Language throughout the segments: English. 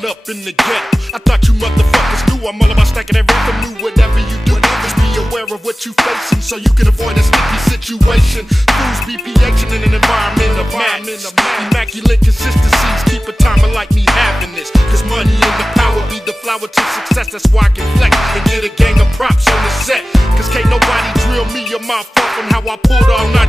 the ghetto. I thought you motherfuckers knew I'm all about stacking that revenue. Whatever you do, just be aware of what you facing so you can avoid a sticky situation. Fools be PHing in an environment of madness. Immaculate consistencies keep a timer like me having this. Cause money and the power be the flower to success. That's why I can flex and get a gang of props on the set. Cause can't nobody drill me or my fuck on how I pulled all night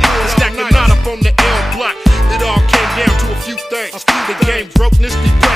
and the knot up on the L block. It all came down to a few things. The game or the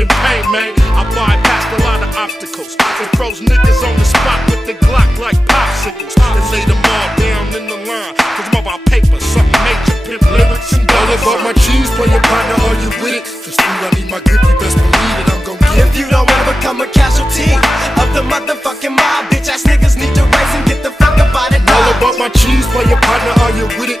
motherfucking pain, man. I bypassed a lot of obstacles and froze niggas on the spot with the Glock like popsicles and laid them all down in the line. Cause I'm about paper, something major, pimp lyrics and All about my cheese, play your partner, are you with it? Cause fool, I need my grip, you best believe it, I'm gon' get If you don't wanna become a casualty of the motherfucking mob, bitch ass niggas need to rise and get the fuck up out of All about my cheese, play your partner, are you with it?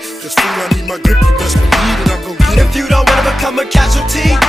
Cause fool, I need my grip, you best believe it, I'm gon' get it. If you don't wanna become a casualty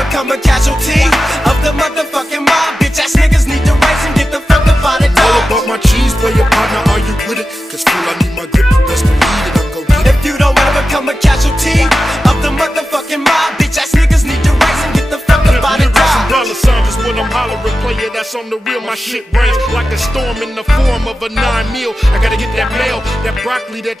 become a casualty of the motherfucking mob, bitch ass niggas need to rise and get the fuck up out of All about my cheese, play your partner, are you with it? Cause fool, I need my grip, you best believe it, I'm gon' get it. If you don't wanna become a casualty of the motherfucking mob, bitch ass niggas need to rise and get the fuck up out of and Dodge. dollar signs is what I'm hollering. Player that's on the real. My shit rains like a storm in the form of a nine meal. I gotta get that mail, that broccoli, that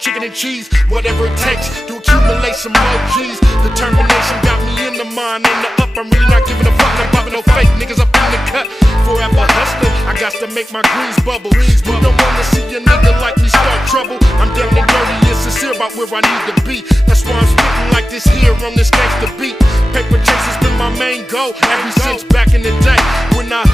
chicken and cheese. Whatever it takes to accumulate some more G's. Determination got me in the mind and the up. I'm really not giving a fuck. I'm popping no fake niggas up in the cut. Forever hustling. I got to make my greens bubble. You don't wanna see a nigga like me start trouble. I'm down and dirty and sincere about where I need to be. That's why I'm spitting like this here on this gangster beat. Paper chase has been my main goal ever since back in the day when I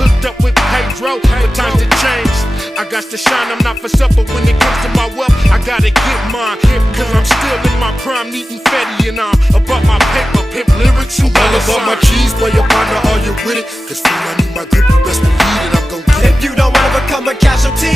hooked up with Pedro. But times have changed. I got to shine, I'm not for supper when it comes to my wealth. I gotta get mine. Cause I'm still in my prime, needing fatty and I'm about my paper, pimp lyrics and All about my cheese, play your partner, are you with it? Cause fool, I need my grip, you best believe it, I'm gon' get it. If you don't wanna become a casualty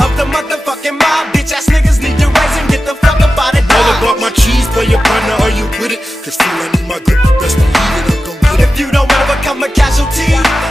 of the motherfucking mob, bitch ass niggas need to rise and get the fuck up out of All about my cheese, play your partner, are you with it? Cause fool, I need my grip, you best believe it, I'm gon' get it. If you don't wanna become a casualty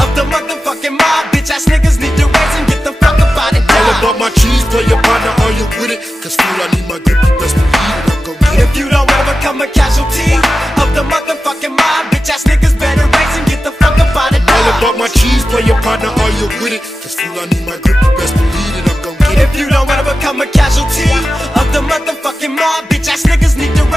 of the motherfucking mob, bitch ass niggas need to rise and get the fuck up out of All about my cheese, play your partner, are with it? Cause fool, I need my grip, you best believe it, I'm gon' get it. If you don't wanna become a casualty of the motherfucking mob, bitch ass niggas better rise and get the fuck up out of dodge All about my cheese, play your partner, are you with it? Cause fool, I need my grip,